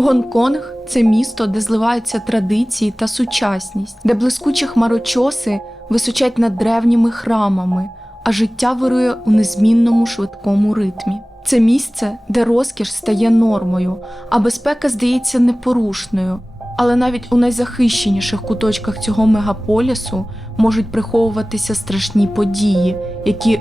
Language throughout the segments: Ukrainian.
Гонконг це місто, де зливаються традиції та сучасність, де блискучі хмарочоси височать над древніми храмами, а життя вирує у незмінному швидкому ритмі. Це місце, де розкіш стає нормою, а безпека здається непорушною. Але навіть у найзахищеніших куточках цього мегаполісу можуть приховуватися страшні події, які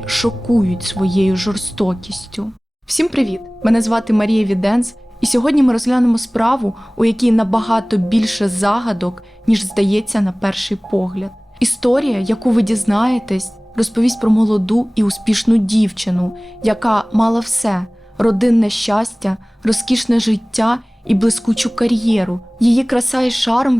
шокують своєю жорстокістю. Всім привіт! Мене звати Марія Віденс, і сьогодні ми розглянемо справу, у якій набагато більше загадок, ніж здається на перший погляд. Історія, яку ви дізнаєтесь, розповість про молоду і успішну дівчину, яка мала все: родинне щастя, розкішне життя і блискучу кар'єру. Її краса і шарм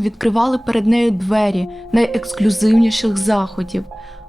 відкривали перед нею двері найексклюзивніших заходів.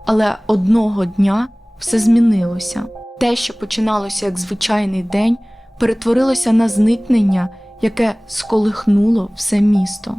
Але одного дня все змінилося. Те, що починалося як звичайний день, перетворилося на зникнення, яке сколихнуло все місто.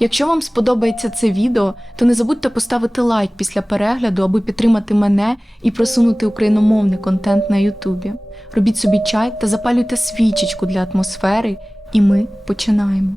Якщо вам сподобається це відео, то не забудьте поставити лайк після перегляду, аби підтримати мене і просунути україномовний контент на Ютубі. Робіть собі чай та запалюйте свічечку для атмосфери, і ми починаємо.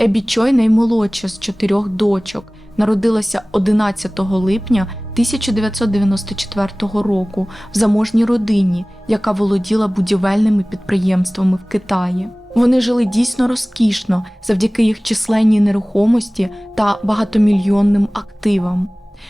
Ебі Чой наймолодша з чотирьох дочок, народилася 11 липня 1994 року в заможній родині, яка володіла будівельними підприємствами в Китаї. Вони жили дійсно розкішно завдяки їх численній нерухомості та багатомільйонним активам.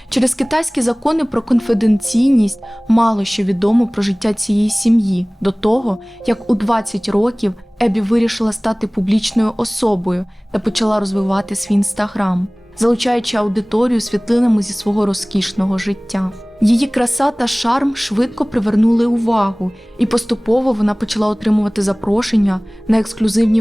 Через китайські закони про конфіденційність мало що відомо про життя цієї сім'ї до того, як у 20 років Ебі вирішила стати публічною особою та почала розвивати свій інстаграм, залучаючи аудиторію світлинами зі свого розкішного життя. Її краса та шарм швидко привернули увагу, і поступово вона почала отримувати запрошення на ексклюзивні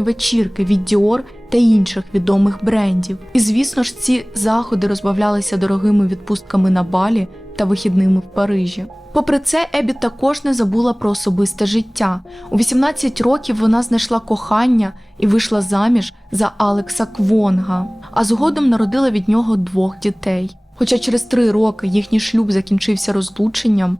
вечірки від Dior та інших відомих брендів. І звісно ж, ці заходи розбавлялися дорогими відпустками на Балі та вихідними в Парижі. Попри це, Ебі також не забула про особисте життя. У 18 років вона знайшла кохання і вийшла заміж за Алекса Квонга, а згодом народила від нього двох дітей. Хоча через три роки їхній шлюб закінчився розлученням,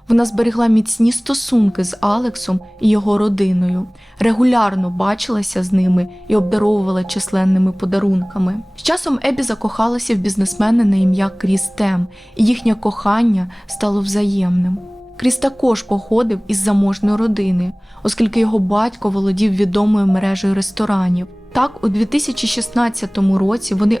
вона зберегла міцні стосунки з Алексом і його родиною, регулярно бачилася з ними і обдаровувала численними подарунками. З часом Ебі закохалася в бізнесмена на ім'я Кріс Тем, і їхнє кохання стало взаємним. Кріс також походив із заможної родини, оскільки його батько володів відомою мережею ресторанів. Так, у 2016 році вони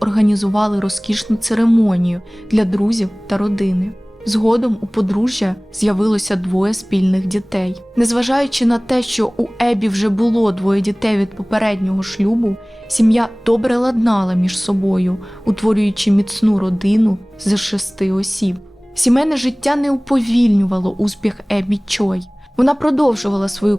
організували розкішну церемонію для друзів та родини. Згодом у подружжя з'явилося двоє спільних дітей. Незважаючи на те, що у Ебі вже було двоє дітей від попереднього шлюбу, сім'я добре ладнала між собою, утворюючи міцну родину з шести осіб. Сімейне життя не уповільнювало успіх Ебі Чой. Вона продовжувала свою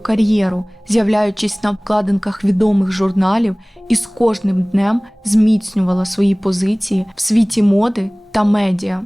кар'єру, з'являючись на обкладинках відомих журналів і з кожним днем зміцнювала свої позиції в світі моди та медіа.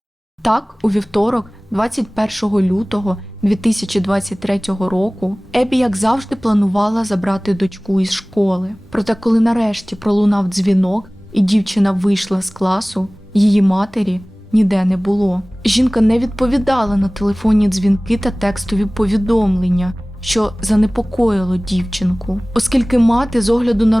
Так, у вівторок, 21 лютого 2023 року, Ебі, як завжди, планувала забрати дочку із школи. Проте, коли нарешті пролунав дзвінок і дівчина вийшла з класу, її матері ніде не було. Жінка не відповідала на телефонні дзвінки та текстові повідомлення, що занепокоїло дівчинку, оскільки мати з огляду на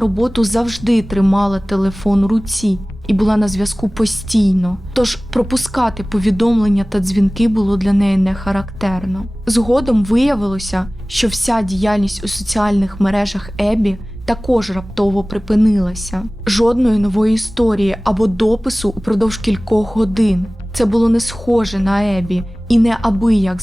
роботу завжди тримала телефон у руці і була на зв'язку постійно. Тож пропускати повідомлення та дзвінки було для неї не характерно. Згодом виявилося, що вся діяльність у соціальних мережах Ебі також раптово припинилася. Жодної нової історії або допису упродовж кількох годин. Це було не схоже на Ебі і неабияк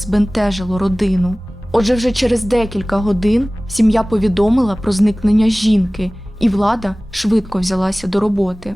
збентежило родину. Отже, вже через декілька годин сім'я повідомила про зникнення жінки, і влада швидко взялася до роботи.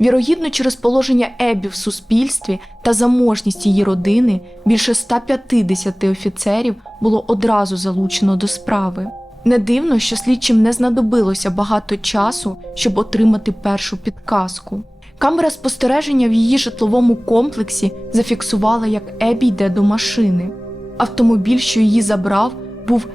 Вірогідно, через положення Ебі в суспільстві та заможність її родини більше 150 офіцерів було одразу залучено до справи. Не дивно, що слідчим не знадобилося багато часу, щоб отримати першу підказку. Камера спостереження в її житловому комплексі зафіксувала, як Ебі йде до машини. Автомобіль, що її забрав, був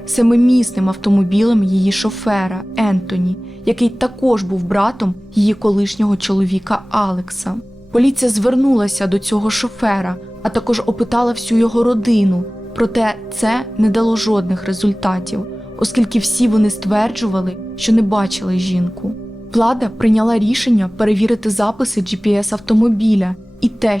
семимісним автомобілем її шофера Ентоні, який також був братом її колишнього чоловіка Алекса. Поліція звернулася до цього шофера, а також опитала всю його родину, Проте це не дало жодних результатів, оскільки всі вони стверджували, що не бачили жінку. Влада прийняла рішення перевірити записи GPS автомобіля, і те,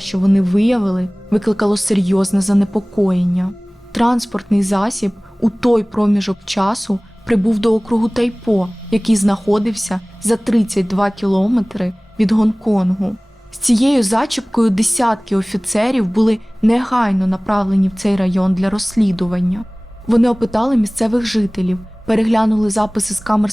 що вони виявили, викликало серйозне занепокоєння. Транспортний засіб у той проміжок часу прибув до округу Тайпо, який знаходився за 32 кілометри від Гонконгу. З цією зачіпкою десятки офіцерів були негайно направлені в цей район для розслідування. Вони опитали місцевих жителів, переглянули записи з камер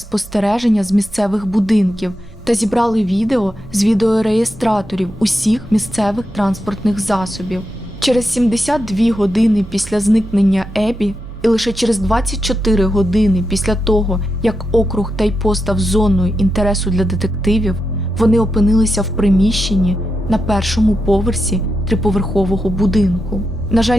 спостереження з місцевих будинків та зібрали відео з відеореєстраторів усіх місцевих транспортних засобів. Через 72 години після зникнення Ебі і лише через 24 години після того, як округ Тайпо став зоною інтересу для детективів, вони опинилися в приміщенні на першому поверсі триповерхового будинку. На жаль,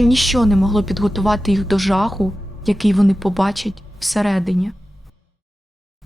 ніщо не могло підготувати їх до жаху, який вони побачать всередині.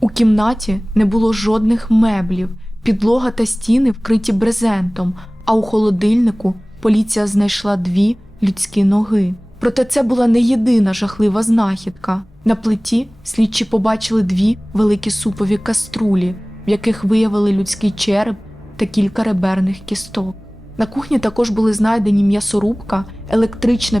У кімнаті не було жодних меблів, підлога та стіни вкриті брезентом, а у холодильнику поліція знайшла дві людські ноги. Проте це була не єдина жахлива знахідка. На плиті слідчі побачили дві великі супові каструлі, в яких виявили людський череп та кілька реберних кісток. На кухні також були знайдені м'ясорубка, електрична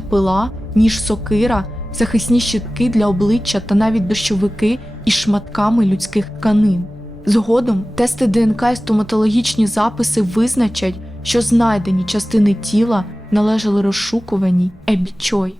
пила, ніж сокира, захисні щитки для обличчя та навіть дощовики із шматками людських тканин. Згодом тести ДНК і стоматологічні записи визначать, що знайдені частини тіла належали розшукуваній Ебі Чой.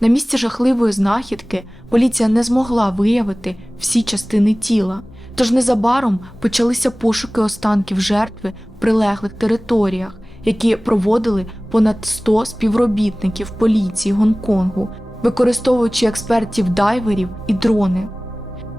На місці жахливої знахідки поліція не змогла виявити всі частини тіла, тож незабаром почалися пошуки останків жертви в прилеглих територіях, які проводили понад 100 співробітників поліції Гонконгу, використовуючи експертів дайверів і дрони.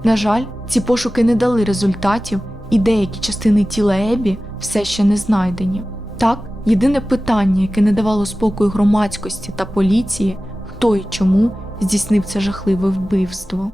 На жаль, ці пошуки не дали результатів, і деякі частини тіла Ебі все ще не знайдені. Так, єдине питання, яке не давало спокою громадськості та поліції, хто і чому здійснив це жахливе вбивство.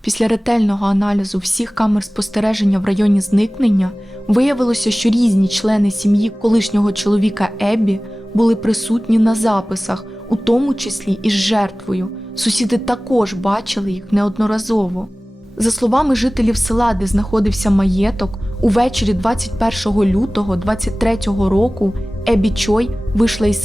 Після ретельного аналізу всіх камер спостереження в районі зникнення виявилося, що різні члени сім'ї колишнього чоловіка Еббі були присутні на записах, у тому числі із жертвою. Сусіди також бачили їх неодноразово. За словами жителів села, де знаходився маєток, увечері 21 лютого 23 року Ебі Чой вийшла із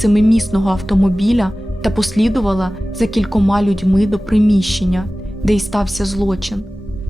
семимісного автомобіля та послідувала за кількома людьми до приміщення, де й стався злочин.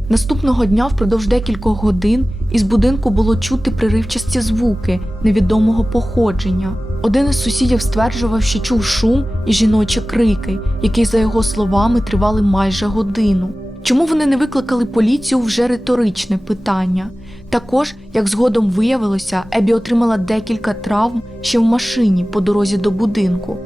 Наступного дня, впродовж декількох годин, із будинку було чути приривчасті звуки невідомого походження. Один із сусідів стверджував, що чув шум і жіночі крики, які, за його словами, тривали майже годину. Чому вони не викликали поліцію вже риторичне питання? Також, як згодом виявилося, Ебі отримала декілька травм ще в машині по дорозі до будинку,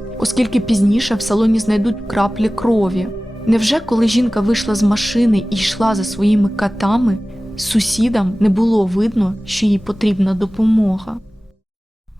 оскільки пізніше в салоні знайдуть краплі крові. Невже коли жінка вийшла з машини і йшла за своїми катами, сусідам не було видно, що їй потрібна допомога?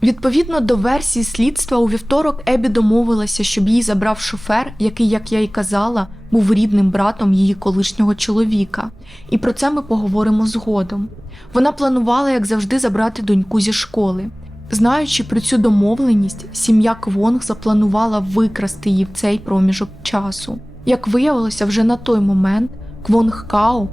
Відповідно до версії слідства, у вівторок Ебі домовилася, щоб її забрав шофер, який, як я й казала, був рідним братом її колишнього чоловіка. І про це ми поговоримо згодом. Вона планувала, як завжди, забрати доньку зі школи. Знаючи про цю домовленість, сім'я Квонг запланувала викрасти її в цей проміжок часу. Як виявилося, вже на той момент Квонг Као,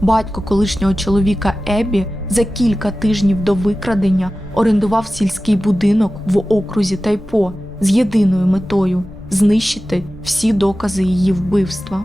батько колишнього чоловіка Ебі, за кілька тижнів до викрадення орендував сільський будинок в окрузі Тайпо з єдиною метою знищити всі докази її вбивства.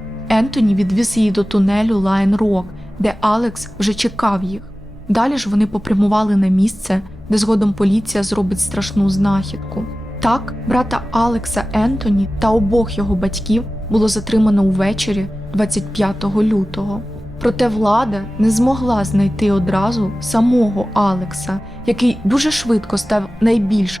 Ентоні відвіз її до тунелю Лайн Рок, де Алекс вже чекав їх. Далі ж вони попрямували на місце, де згодом поліція зробить страшну знахідку. Так, брата Алекса Ентоні та обох його батьків було затримано увечері 25 лютого. Проте влада не змогла знайти одразу самого Алекса, який дуже швидко став найбільш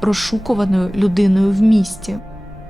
розшукуваною людиною в місті.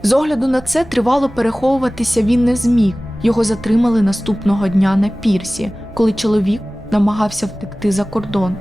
З огляду на це тривало переховуватися він не зміг. Його затримали наступного дня на пірсі, коли чоловік намагався втекти за кордон.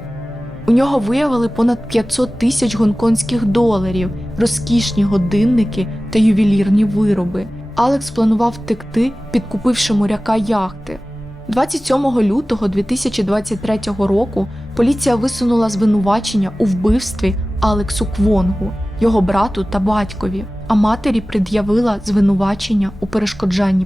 У нього виявили понад 500 тисяч гонконгських доларів, розкішні годинники та ювелірні вироби. Алекс планував втекти, підкупивши моряка яхти. 27 лютого 2023 року поліція висунула звинувачення у вбивстві Алексу Квонгу. його брату та батькові, а матері пред'явила звинувачення у перешкоджанні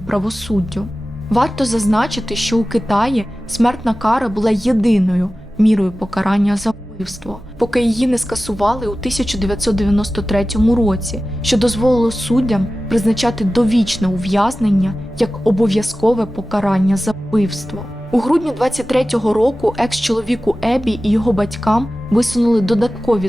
правосуддю. Варто зазначити, що у Китаї смертна кара була єдиною мірою покарання за вбивство, поки її не скасували у 1993 році, що дозволило суддям призначати довічне ув'язнення як обов'язкове покарання за вбивство. У грудні 23-го року екс-чоловіку Ебі і його батькам висунули додаткові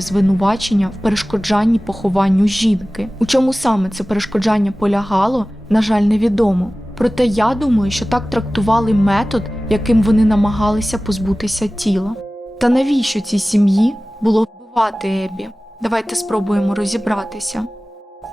звинувачення в перешкоджанні похованню жінки. У чому саме це перешкоджання полягало, на жаль, невідомо. Проте я думаю, що так трактували метод, яким вони намагалися позбутися тіла. Та навіщо цій сім'ї було вбивати Ебі? Давайте спробуємо розібратися.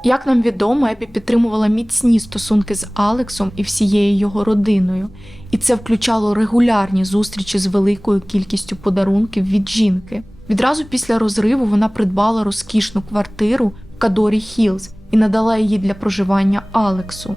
Як нам відомо, Ебі підтримувала міцні стосунки з Алексом і всією його родиною, і це включало регулярні зустрічі з великою кількістю подарунків від жінки. Відразу після розриву вона придбала розкішну квартиру в Кадорі Хілз і надала її для проживання Алексу.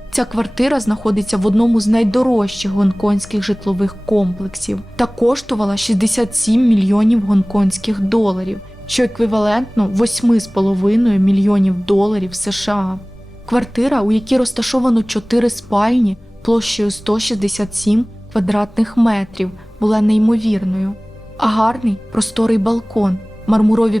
Ця квартира знаходиться в одному з найдорожчих гонконгських житлових комплексів та коштувала 67 мільйонів гонконгських доларів, що еквівалентно 8,5 мільйонів доларів США. Квартира, у якій розташовано 4 спальні площею 167 квадратних метрів, була неймовірною, а гарний просторий балкон, мармурові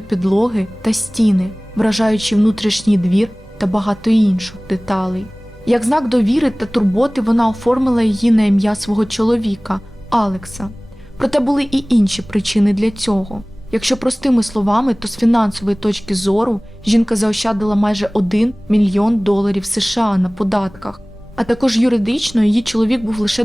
підлоги та стіни, вражаючи внутрішній двір та багато інших деталей. Як знак довіри та турботи вона оформила її на ім'я свого чоловіка Алекса. Проте були і інші причини для цього. Якщо простими словами, то з фінансової точки зору жінка заощадила майже 1 мільйон доларів США на податках, а також юридично її чоловік був лише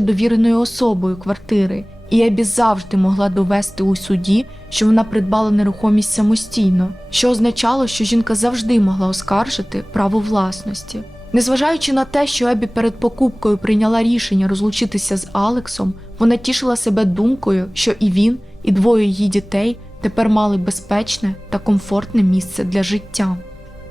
довіреною особою квартири, і Ебі завжди могла довести у суді, що вона придбала нерухомість самостійно, що означало, що жінка завжди могла оскаржити право власності. Незважаючи на те, що Ебі перед покупкою прийняла рішення розлучитися з Алексом, вона тішила себе думкою, що і він, і двоє її дітей тепер мали безпечне та комфортне місце для життя.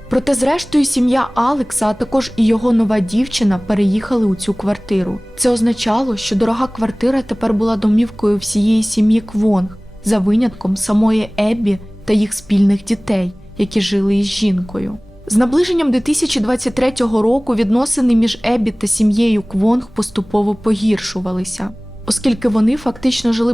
Проте, зрештою, сім'я Алекса, а також і його нова дівчина переїхали у цю квартиру. Це означало, що дорога квартира тепер була домівкою всієї сім'ї Квонг, за винятком самої Еббі та їх спільних дітей, які жили із жінкою. З наближенням 2023 року відносини між Еббі та сім'єю Квонг поступово погіршувалися, оскільки вони фактично жили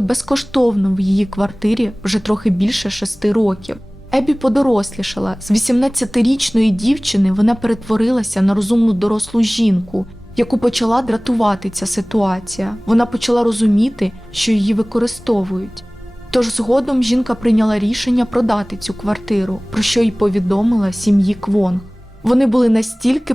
безкоштовно в її квартирі вже трохи більше шести років. Еббі подорослішала з 18-річної дівчини вона перетворилася на розумну дорослу жінку, яку почала дратувати ця ситуація. Вона почала розуміти, що її використовують. Тож згодом жінка прийняла рішення продати цю квартиру, про що й повідомила сім'ї Квонг. Вони були настільки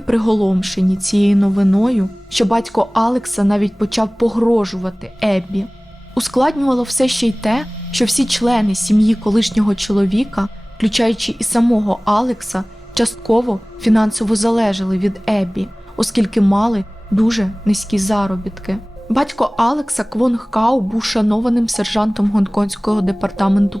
приголомшені цією новиною, що батько Алекса навіть почав погрожувати Еббі. Ускладнювало все ще й те, що всі члени сім'ї колишнього чоловіка, включаючи і самого Алекса, частково фінансово залежали від Еббі, оскільки мали дуже низькі заробітки. Батько Алекса Квонг Кау був шанованим сержантом гонконгського департаменту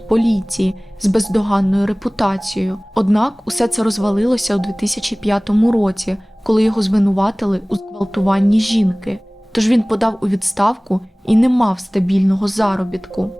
поліції з бездоганною репутацією. Однак усе це розвалилося у 2005 році, коли його звинуватили у зґвалтуванні жінки. Тож він подав у відставку і не мав стабільного заробітку.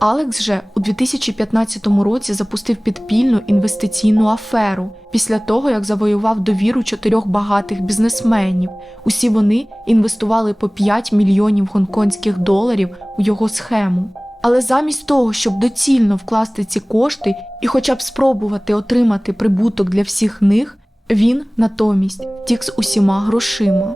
Алекс же у 2015 році запустив підпільну інвестиційну аферу після того, як завоював довіру чотирьох багатих бізнесменів. Усі вони інвестували по 5 мільйонів гонконгських доларів у його схему. Але замість того, щоб доцільно вкласти ці кошти і хоча б спробувати отримати прибуток для всіх них, він натомість втік з усіма грошима.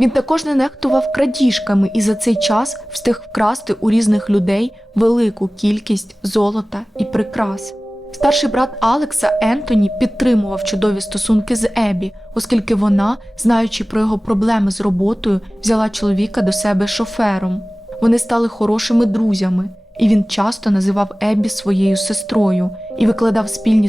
Він також не нехтував крадіжками і за цей час встиг вкрасти у різних людей велику кількість золота і прикрас. Старший брат Алекса Ентоні підтримував чудові стосунки з Ебі, оскільки вона, знаючи про його проблеми з роботою, взяла чоловіка до себе шофером. Вони стали хорошими друзями, і він часто називав Ебі своєю сестрою і викладав спільні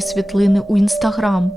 світлини у інстаграм.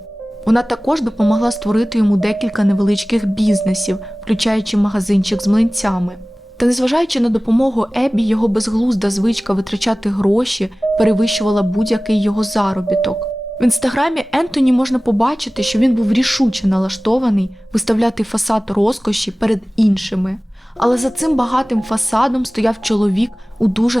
Вона також допомогла створити йому декілька невеличких бізнесів, включаючи магазинчик з млинцями. Та незважаючи на допомогу Ебі, його безглузда звичка витрачати гроші перевищувала будь-який його заробіток. В інстаграмі Ентоні можна побачити, що він був рішуче налаштований виставляти фасад розкоші перед іншими. Але за цим багатим фасадом стояв чоловік у дуже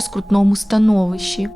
скрутному становищі.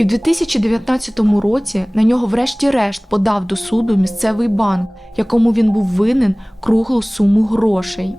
І в 2019 році на нього врешті-решт подав до суду місцевий банк, якому він був винен круглу суму грошей.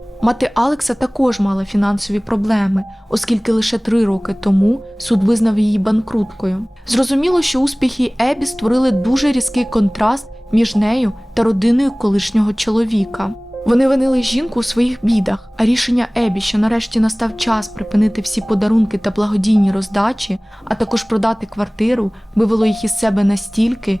Мати Алекса також мала фінансові проблеми, оскільки лише три роки тому суд визнав її банкруткою. Зрозуміло, що успіхи Ебі створили дуже різкий контраст між нею та родиною колишнього чоловіка. Вони винили жінку у своїх бідах, а рішення Ебі, що нарешті настав час припинити всі подарунки та благодійні роздачі, а також продати квартиру, вивело їх із себе настільки,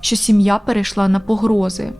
що сім'я перейшла на погрози.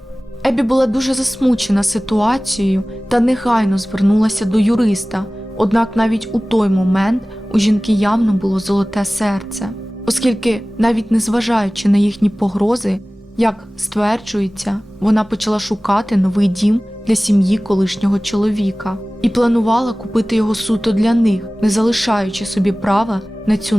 Ебі була дуже засмучена ситуацією та негайно звернулася до юриста. Однак навіть у той момент у жінки явно було золоте серце, оскільки, навіть незважаючи на їхні погрози, як стверджується, вона почала шукати новий дім для сім'ї колишнього чоловіка і планувала купити його суто для них, не залишаючи собі права на цю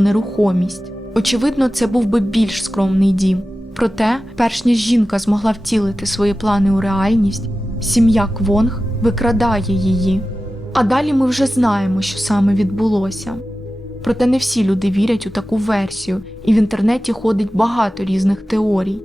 нерухомість. Очевидно, це був би більш скромний дім. Проте, перш ніж жінка змогла втілити свої плани у реальність, сім'я Квонг викрадає її. А далі ми вже знаємо, що саме відбулося. Проте не всі люди вірять у таку версію, і в інтернеті ходить багато різних теорій.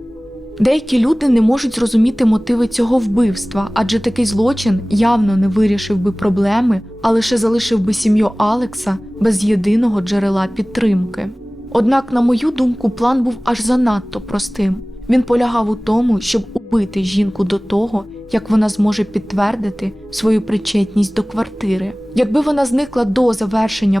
Деякі люди не можуть зрозуміти мотиви цього вбивства, адже такий злочин явно не вирішив би проблеми, а лише залишив би сім'ю Алекса без єдиного джерела підтримки. Однак, на мою думку, план був аж занадто простим. Він полягав у тому, щоб убити жінку до того, як вона зможе підтвердити свою причетність до квартири. Якби вона зникла до завершення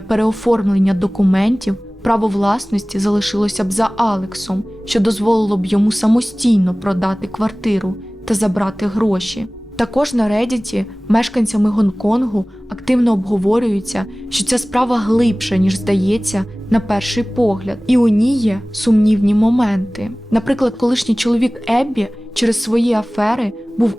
переоформлення документів, право власності залишилося б за Алексом, що дозволило б йому самостійно продати квартиру та забрати гроші. Також на Редіті мешканцями Гонконгу активно обговорюється, що ця справа глибша, ніж здається на перший погляд, і у ній є сумнівні моменти. Наприклад, колишній чоловік Еббі через свої афери був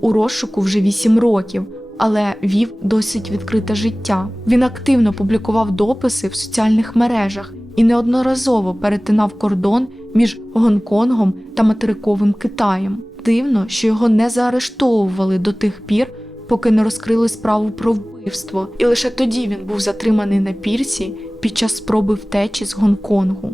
у розшуку вже 8 років. Але вів досить відкрите життя. Він активно публікував дописи в соціальних мережах і неодноразово перетинав кордон між Гонконгом та материковим Китаєм. Дивно, що його не заарештовували до тих пір, поки не розкрили справу про вбивство, і лише тоді він був затриманий на пірсі під час спроби втечі з Гонконгу.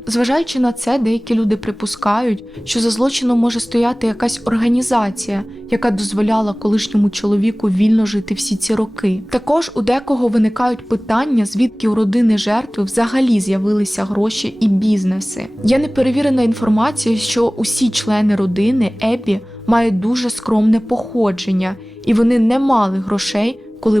Зважаючи на це, деякі люди припускають, що за злочином може стояти якась організація, яка дозволяла колишньому чоловіку вільно жити всі ці роки. Також у декого виникають питання, звідки у родини жертви взагалі з'явилися гроші і бізнеси. Є неперевірена інформація, що усі члени родини Ебі мають дуже скромне походження, і вони не мали грошей коли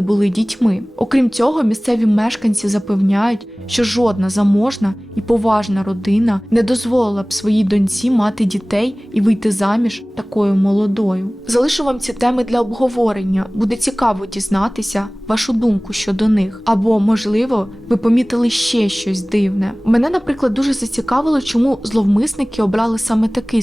були дітьми. Окрім цього, місцеві мешканці запевняють, що жодна заможна і поважна родина не дозволила б своїй доньці мати дітей і вийти заміж такою молодою. Залишу вам ці теми для обговорення. Буде цікаво дізнатися вашу думку щодо них. Або, можливо, ви помітили ще щось дивне. Мене, наприклад, дуже зацікавило, чому зловмисники обрали саме такий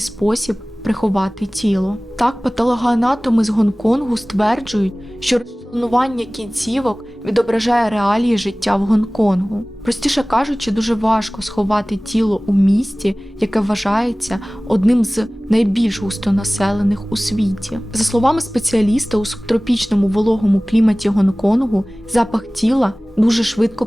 спосіб приховати тіло. Так, патологоанатоми з Гонконгу стверджують, що розчленування кінцівок відображає реалії життя в Гонконгу. Простіше кажучи, дуже важко сховати тіло у місті, яке вважається одним з найбільш густонаселених у світі. За словами спеціаліста, у субтропічному вологому кліматі Гонконгу запах тіла дуже швидко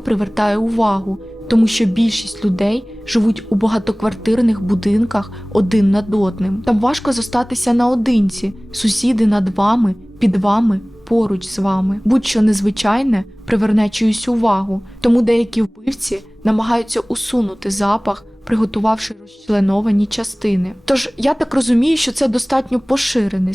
привертає увагу тому що більшість людей живуть у багатоквартирних будинках один над одним. Там важко зостатися наодинці, сусіди над вами, під вами, поруч з вами. Будь-що незвичайне приверне чиюсь увагу, тому деякі вбивці намагаються усунути запах приготувавши розчленовані частини. Тож я так розумію, що це достатньо поширений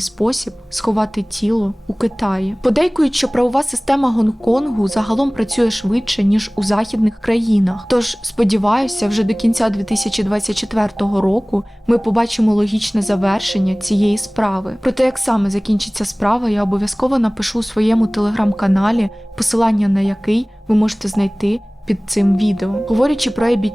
спосіб сховати тіло у Китаї. Подейкують, що правова система Гонконгу загалом працює швидше ніж у західних країнах. Тож сподіваюся, вже до кінця 2024 року ми побачимо логічне завершення цієї справи. Про те, як саме закінчиться справа, я обов'язково напишу у своєму телеграм-каналі, посилання на який ви можете знайти під цим відео. Говорячи про Ебі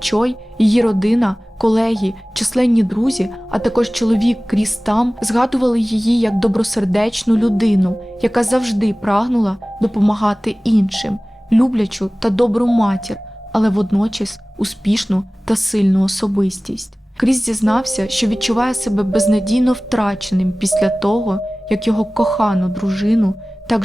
Чой, її родина, колеги, численні друзі, а також чоловік Кріс Там згадували її як добросердечну людину, яка завжди прагнула допомагати іншим, люблячу та добру матір, але водночас успішну та сильну особистість. Кріс зізнався, що відчуває себе безнадійно втраченим після того, як його кохану дружину так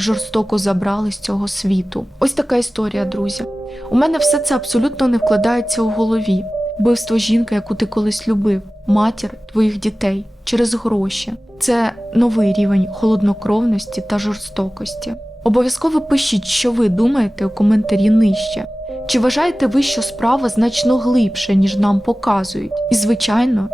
жорстоко забрали з цього світу. Ось така історія, друзі. У мене все це абсолютно не вкладається у голові. вбивство жінки, яку ти колись любив, матір твоїх дітей через гроші. Це новий рівень холоднокровності та жорстокості. Обов'язково пишіть, що ви думаєте у коментарі нижче. Чи вважаєте ви, що справа значно глибше, ніж нам показують? І звичайно,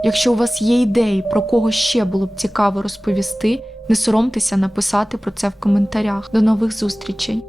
якщо у вас є ідеї, про кого ще було б цікаво розповісти, не соромтеся написати про це в коментарях. До нових зустрічей!